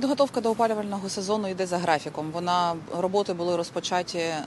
Підготовка до опалювального сезону йде за графіком. Вона роботи були розпочаті е,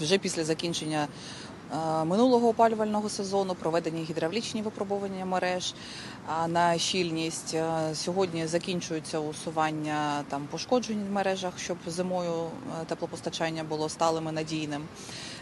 вже після закінчення е, минулого опалювального сезону, проведені гідравлічні випробування мереж на щільність. Е, Сьогодні закінчується усування там пошкоджень в мережах, щоб зимою теплопостачання було сталим і надійним.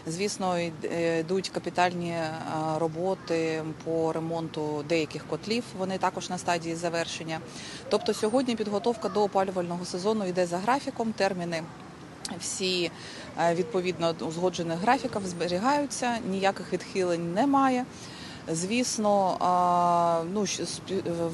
Звісно, е, йдуть капітальні е, роботи по ремонту деяких котлів. Вони також на стадії завершення. Тобто сьогодні підготовка до опалювального сезону йде за графіком. Терміни всі е, відповідно узгоджених графіків зберігаються, ніяких відхилень немає. Звісно, ну,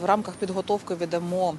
в рамках підготовки ведемо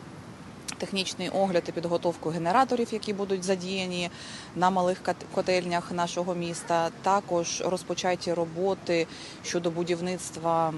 технічний огляд і підготовку генераторів, які будуть задіяні на малих котельнях нашого міста. Також розпочаті роботи щодо будівництва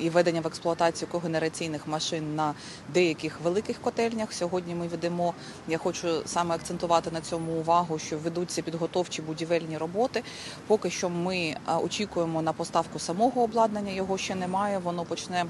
і введення в експлуатацію когенераційних машин на деяких великих котельнях. Сьогодні ми ведемо. Я хочу саме акцентувати на цьому увагу, що ведуться підготовчі будівельні роботи. Поки що ми очікуємо на поставку самого обладнання. Його ще немає. Воно почне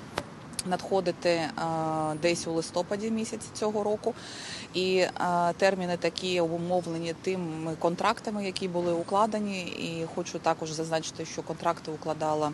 надходити е, десь у листопаді місяці цього року. І е, терміни такі обумовлені тими контрактами, які були укладені. І хочу також зазначити, що контракти укладала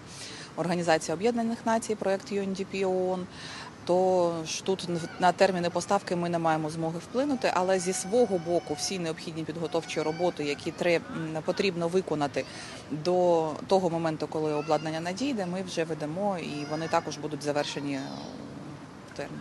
Організація Об'єднаних Націй, проект UNDP ООН. То ж тут на терміни поставки ми не маємо змоги вплинути, але зі свого боку всі необхідні підготовчі роботи, які потрібно виконати до того моменту, коли обладнання надійде, ми вже ведемо і вони також будуть завершені е, в термін.